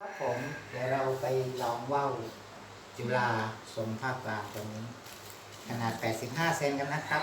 ครับผมเดี๋ยวเราไปลองว่าวจุฬาทรงภาคกลางตรงนี้ ขนาด 85 เซนกันนะครับ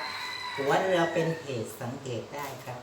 หัวเรือเป็นเหตุสังเกตได้ครับ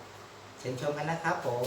เชิญชมกันนะครับผม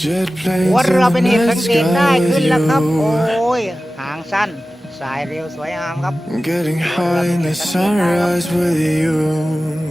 Jet planes หัวเรือ in เป็นเห the ตุสั night งเกตได้ sky ขึ้น with แล้วครับ โอ you. ้ยหางสั้น สายเร็วสวยงามครับ I'm getting high in the sunrise with you.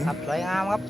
ครับสวยงามครับ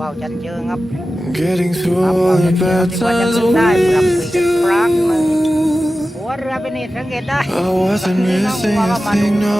ว่าวจันเจิงครับ I'm getting ค through รับ all ว่าว the จันเจิง bad ที่ว่าจะ times ขึ้นได้ปรับ with คุยกันครั้งหนึ่ง you. หัวเรือเป็นเหตุสังเกตได้ I wasn't missing a thing, no,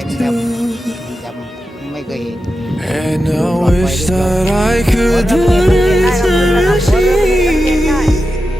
I do. จะไม่เคยเห็น And I wish that I could do this energy.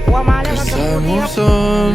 หัวมาแล้วครับ Cause ตรง time นี้ค moves รับ on,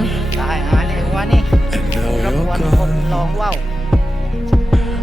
รบ you're กวนคน gone. ลองว่าว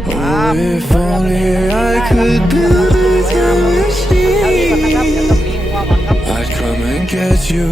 Oh, if only I could do this เท่านี้ก่อนนะครับ เดี๋ยวต้อง energy. มีหัวก่อนครับ I'd come and get you.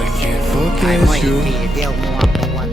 I can't ไอ้ forget ไม่ที you. เดียวงัวงัว I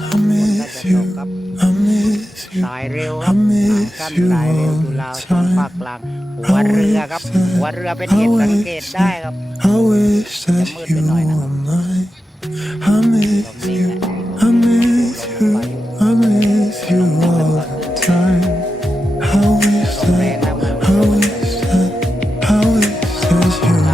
งัว miss จะต you. กครับ I miss you. สายเร็วครับ I หาง miss สั้น you สายเร็ว all จุฬา the ช่องภาค time. กลาง หัวเรือครับ หัวเรือเป็นเหตุสังเกตได้ครับ I wish that you were mine. I ตรง miss นี้ you. แ I miss you, I miss you, I miss you all the time.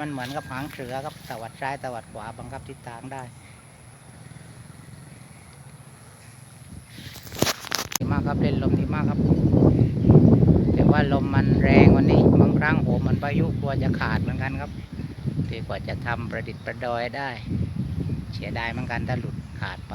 มันเหมือนกับหางเสือครับตวัดซ้ายตวัดขวาบังคับทิศทางได้ดีมากครับเล่นลมดีมากครับ แต่ว่าลมมันแรงวันนี้บางครั้งผมมันพายุกลัวจะขาดเหมือนกันครับที่กว่าจะทำประดิษฐ์ประดอยได้เสียดายเหมือนกันถ้าหลุดขาดไป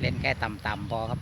เล่นแค่ต่ำๆพอครับ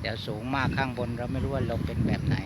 เดี๋ยวสูงมากข้างบนเราไม่รู้ว่าลมเป็นแบบไหน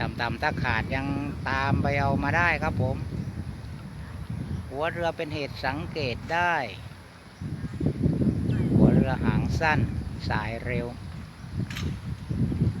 ต่ำๆถ้าขาดยังตามไปเอามาได้ครับผม หัวเรือเป็นเหตุสังเกตได้ หัวเรือหางสั้นสายเร็ว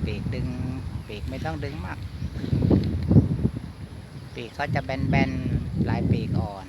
ปีกดึงปีกไม่ต้องดึงมาก ปีกเขาจะแบนๆลายปีกอ่อน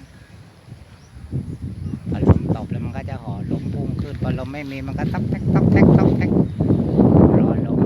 พอลมตบแล้วมันก็จะห่อลมพุ่งขึ้นพอลมไม่มีมันก็ต๊กแท็กต๊กแท็กต๊กแท็กรอลม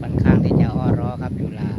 ค่อนข้างที่จะอ้อร้อครับจุฬา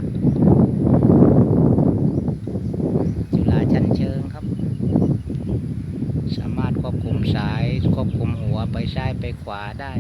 จุฬาชั้นเชิงครับ สามารถควบคุมสายควบ ไปซ้ายไปขวาได้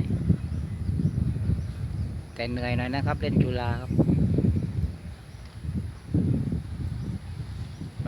แต่เหนื่อยหน่อยนะครับ เล่นจุฬาครับ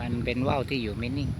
มันเป็นว่าวที่อยู่ไม่นิ่ง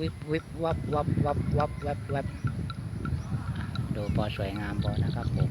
วิบวิบวับวับวับวับวับวับดูพอสวยงามพอนะครับผม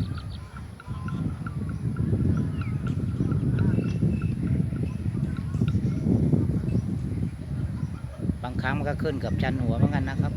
บางค รั้งมันก็ขึ้นกับชันหัวเหมือนกันนะครับ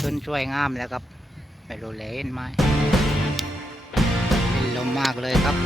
ขึ้นช่วยงามแล้วครับไม่รู้เลยเห็นไหมเล่นลมมากเลยครับ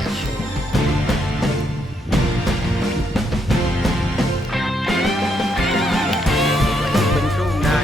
จะโชว์ขึ้นสูงได้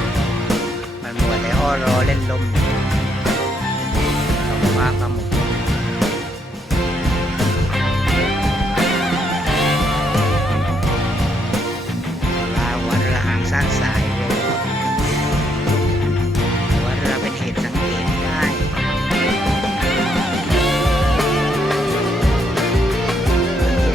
มันหมดแต่อ้อรอเล่นลม